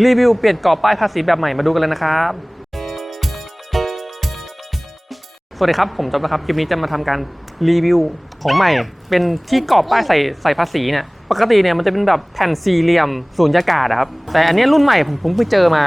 รีวิวเปลี่ยนกรอบป้ายภาษีแบบใหม่มาดูกันเลยนะครับ สวัสดีครับ ผมจอบนะครับ คลิปนี้จะมาทำการรีวิวของใหม่ เป็นที่กรอบป้ายใส่ใส่ภาษีเนี่ย ปกติเนี่ยมันจะเป็นแบบแผ่นสี่เหลี่ยมสูญญากาศอะครับ แต่อันนี้รุ่นใหม่ผมผมเพิ่งเจอมา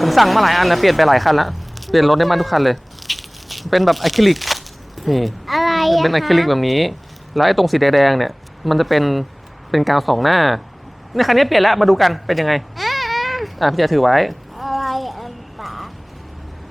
ผมสั่งมาหลายอันแล้วเปลี่ยนไปหลายคันแล้วเปลี่ยนรถได้บ้านทุกคันเลย เป็นแบบอะคริลิก นี่อะไรอะเป็นอะคริลิกแบบนี้ แล้วไอ้ตรงสีแดงๆเนี่ย มันจะเป็นเป็นกาวสองหน้า ในคันนี้เปลี่ยนแล้วมาดูกันเป็นยังไง อ่าอะพี่จะถือไว้ อะไรอันป๋า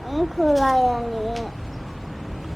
อันคืออะไรอันนี้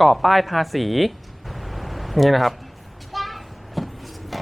กรอบป้ายภาษีนี่นะครับ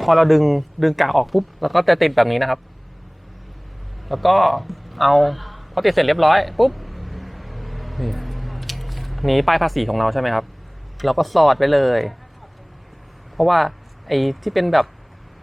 พอเราดึงดึงกาวออกปุ๊บแล้วก็จะติดแบบนี้นะครับ แล้วก็เอาพอติดเสร็จเรียบร้อยปุ๊บนี่นี่ป้ายภาษีของเราใช่ไหมครับ เราก็สอดไปเลย เพราะว่าไอ้ที่เป็นแบบ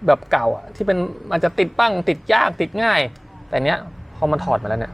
แบบเก่าอะที่เป็นมันจะติดปั้งติดยากติดง่าย แต่เนี้ย พอมันถอดมาแล้วเนี่ย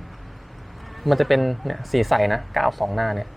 มันจะเป็นเนี่ยสีใสนะกาวสองหน้าเนี่ย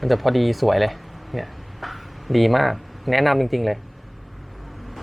มันจะพอดีสวยเลย เนี่ย ดีมาก แนะนำจริง ๆ เลย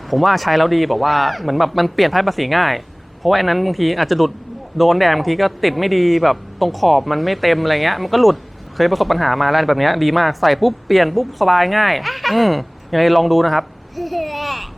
ผมว่าใช้แล้วดีแบบว่าเหมือนแบบมันเปลี่ยนไพ่ภาษีง่าย เพราะว่าอันนั้นบางทีอาจจะหลุดโดนแดดบางทีก็ติดไม่ดีแบบตรงขอบมันไม่เต็มอะไรเงี้ย มันก็หลุดเคยประสบปัญหามาแล้วแบบนี้ดีมากใส่ปุ๊บเปลี่ยนปุ๊บสบายง่าย อืมยังไงลองดูนะครับ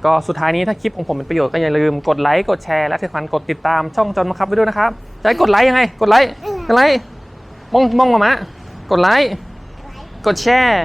ก็สุดท้ายนี้ถ้าคลิปของผมเป็นประโยชน์ก็อย่าลืมกดไลค์กดแชร์และที่สำคัญกดติดตามช่องจอนมาครับไว้ด้วยนะครับจะให้กดไลค์ยังไง กดไลค์กดไลค์มองมองมามะกดไลค์กดแชร์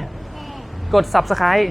กด subscribe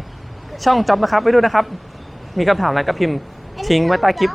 ช่องจ็อบนะครับไว้ด้วยนะครับ มีคำถามอะไรก็พิมพ์ทิ้งไว้ใต้คลิป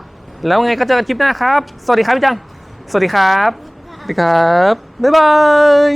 แล้วไงก็เจอกันคลิปหน้าครับ สวัสดีครับพี่จัง สวัสดีครับสวัสดีครับ บ๊ายบาย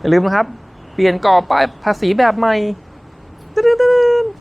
อย่าลืมนะครับ เปลี่ยนกรอบป้ายภาษีแบบใหม่ตึ๊ดๆๆ